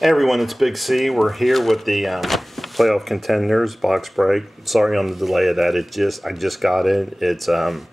Everyone, it's Big C. We're here with the um, playoff contenders box break. Sorry on the delay of that. It just I just got it. It's um,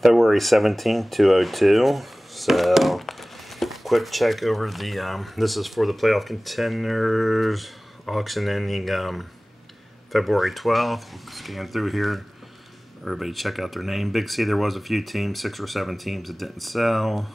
February seventeenth, two oh two. So quick check over the. Um, this is for the playoff contenders auction ending um, February twelfth. Scan through here. Everybody check out their name. Big C. There was a few teams, six or seven teams that didn't sell.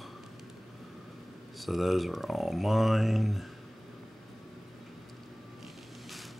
So those are all mine.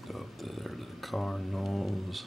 Go up there to the Cardinals.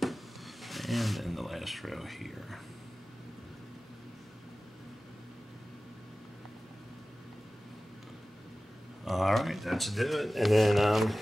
And in the last row here. All right, that's do it. And then, um,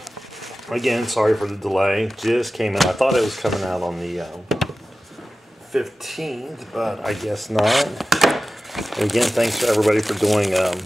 again, sorry for the delay. Just came out. I thought it was coming out on the um, 15th, but I guess not. And again, thanks to everybody for doing um,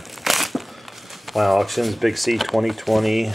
my auctions. Big C 2020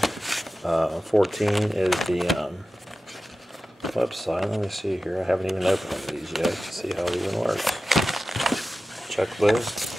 uh, 14 is the um, website. Let me see here. I haven't even opened these yet to see how it even works. Checklist.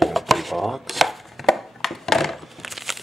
Empty box.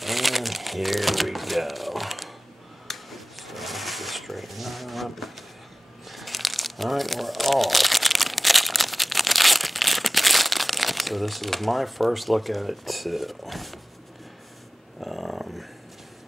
And here we go. So just straighten up. Alright, we're off. Is my first look at it too. Um,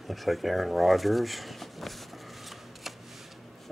looks like Aaron Rodgers.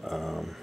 Um,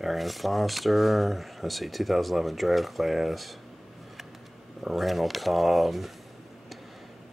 Arian Foster. Let's see, 2011 draft class. Randall Cobb.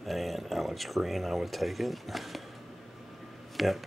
And Alex Green, I would take it. Yep.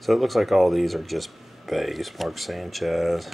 So it looks like all these are just base. Mark Sanchez.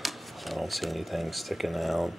I don't see anything sticking out.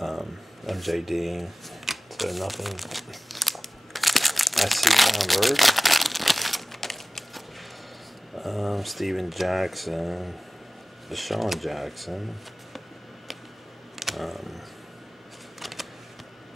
Um, MJD. So nothing. I see numbered. Um, Steven Jackson. DeSean Jackson. Um,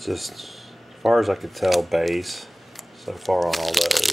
just as far as I could tell, base so far on all those.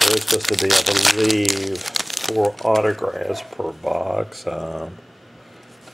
There is supposed to be, I believe, four autographs per box. Um,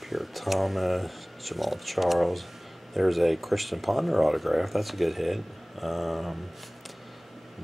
Pierre Thomas, Jamaal Charles. There's a Christian Ponder autograph. That's a good hit. Um,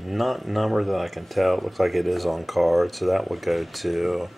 not number that I can tell. It looks like it is on card, so that would go to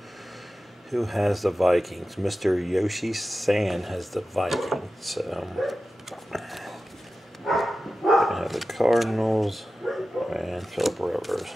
who has the Vikings? Mr. Yoshi San has the Vikings. So have the Cardinals and Philip Rivers.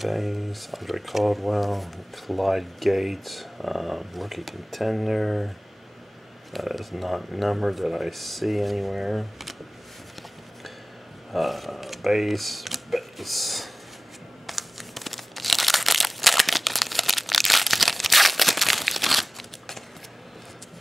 Base, Andre Caldwell, Clyde Gates, um, rookie contender. That is not numbered that I see anywhere. Uh, base, base.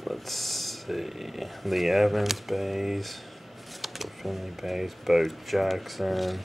Let's see. Lee Evans base. Finley base. Bo Jackson.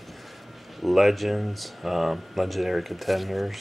Legends. Um, legendary contenders.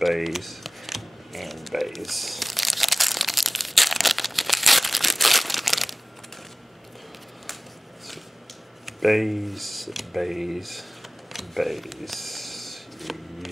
Base. And base. Base, base, base.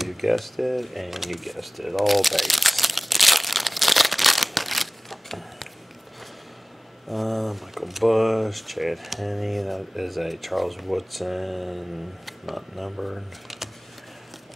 You guessed it, and you guessed it. All base. Uh, Michael Bush, Chad Henne, that is a Charles Woodson, not numbered.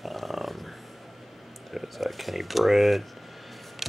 Um, there's a Kenny Britt,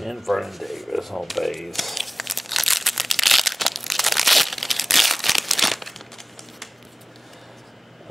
and Vernon Davis, all base.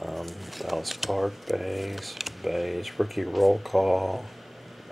Um, Dallas Park base, base, rookie roll call,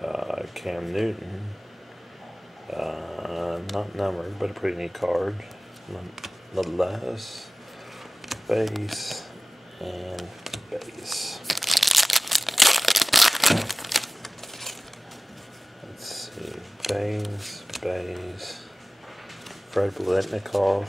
uh, Cam Newton, uh, not numbered, but a pretty neat card, nonetheless, base, and base. Let's see, base, base, Fred Biletnikoff,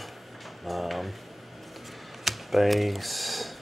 um, base,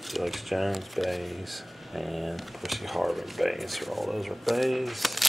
Felix Jones base and Percy Harvin base. All those are base.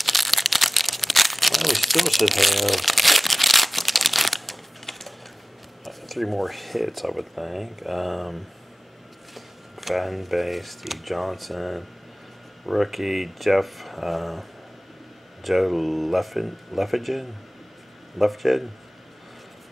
Well, we still should have three more hits, I would think. Um, Fan base, Steve Johnson, rookie Jeff uh, Joe Leffen, Leffingen, Leffingen,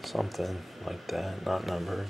something like that, not numbered.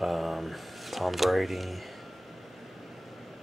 Um, Tom Brady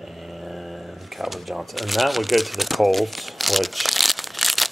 and Calvin Johnson, and that would go to the Colts, which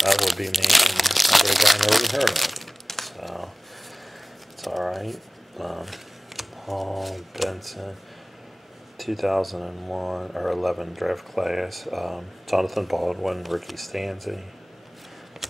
that would be me, and I I never even heard of. So it's all right. Um, Paul Benson, 2001 or 11 draft class. Um, Jonathan Baldwin, Ricky Stanzi,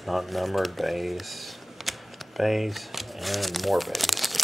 not numbered base, base, and more base.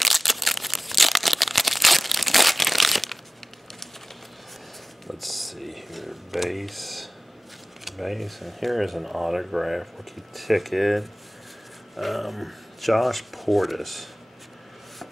Let's see here, base, base, and here is an autograph rookie ticket. Um, Josh Portis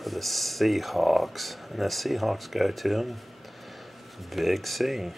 for the Seahawks, and the Seahawks go to Big C.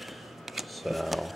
So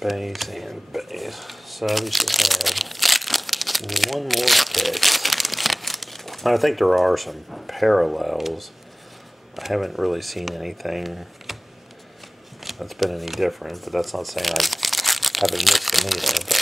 base and base. So we should have one more pick. I think there are some parallels. I haven't really seen anything that's been any different, but that's not saying I haven't missed them either. But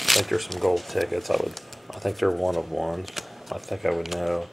I think there's some gold tickets. I would, I think they're one of ones. I think I would know.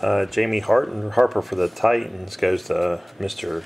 Uh, Jamie Harton, Harper for the Titans goes to Mr.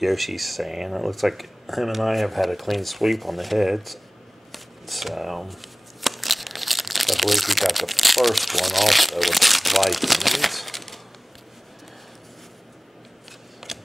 Yoshi San. It looks like him and I have had a clean sweep on the hits. So I believe he got the first one also with the Vikings.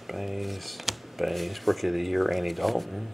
Base, base, rookie of the year, Andy Dalton.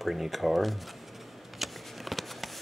Pretty neat card.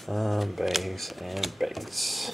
Um, base and base.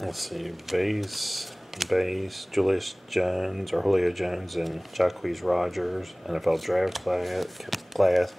Let's see, base, base, Julius Jones or Julio Jones and Jacquizz Rodgers, NFL draft class, class,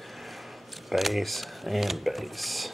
base and base.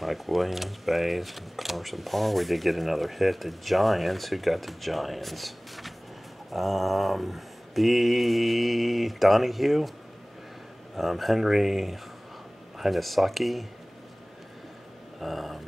Mike Williams, base, Carson Palmer. We did get another hit. The Giants. Who got the Giants? Um, B. Donahue, um, Henry Hynoski. Um,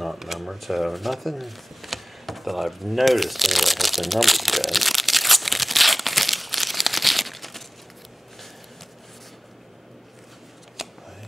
not numbered, so nothing that I've noticed anyway has been numbered yet.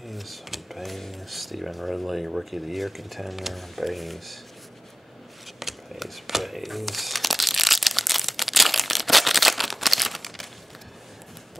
Base, base, Stevan Ridley, Rookie of the Year contender, base, base, base.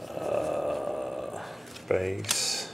Uh, base,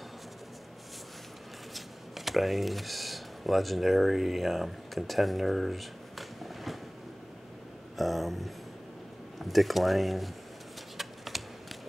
base, legendary um, contenders, um, Dick Lane,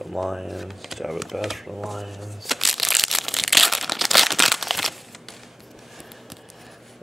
the Lions, Jahvid Best for the Lions.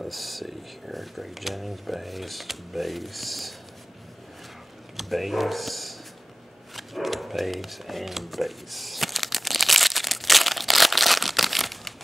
Let's see here. Greg Jennings, base, base, base, base, and base.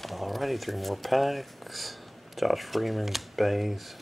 Alrighty, three more packs. Josh Freeman, base.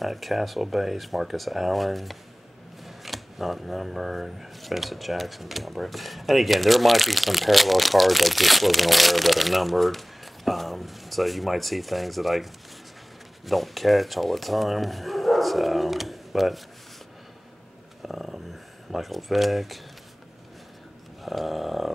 Matt Cassel, base. Marcus Allen, not numbered. Vincent Jackson, numbered. And again, there might be some parallel cards I just wasn't aware of that are numbered. Um, so you might see things that I don't catch all the time. So, but um, Michael Vick, uh,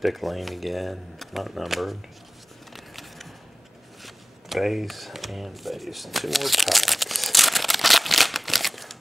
Dick Lane again, not numbered. Base and base. Two more packs.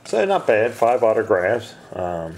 So not bad. Five autographs. Um,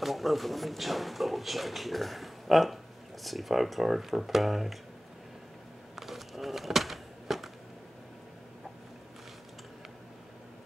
I don't know if let me double check here. Oh, let's see, five cards per pack.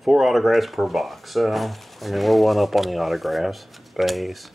Four autographs per box. So, I mean, we're one up on the autographs. Base,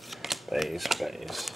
base, base.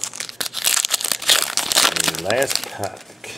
And last pack.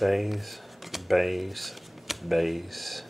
Base, base, base,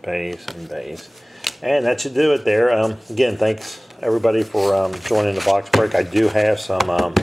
base, and base. And that should do it there. Um, again, thanks everybody for um, joining the box break. I do have some um,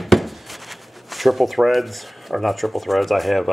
triple threads, or not triple threads. I have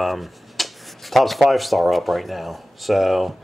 Topps five star up right now. So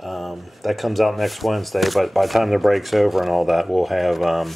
um, that comes out next Wednesday. But by the time the break's over and all that, we'll have um,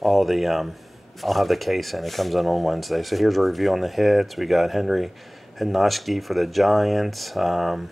all the. Um, I'll have the case and It comes in on Wednesday. So here's a review on the hits. We got Henry Hynoski for the Giants. Um,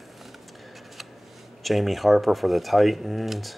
Jamie Harper for the Titans.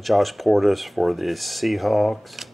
Josh Portis for the Seahawks.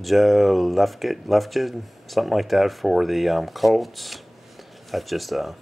Joe Leftgett, Leftgett, something like that for the um, Colts. That's just a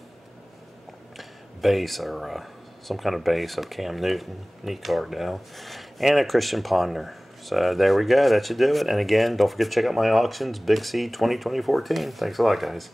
base or uh, some kind of base of Cam Newton, Nick Cardell, and a Christian Ponder. So there we go. That should do it. And again, don't forget to check out my auctions, Big C 2020 14. Thanks a lot, guys.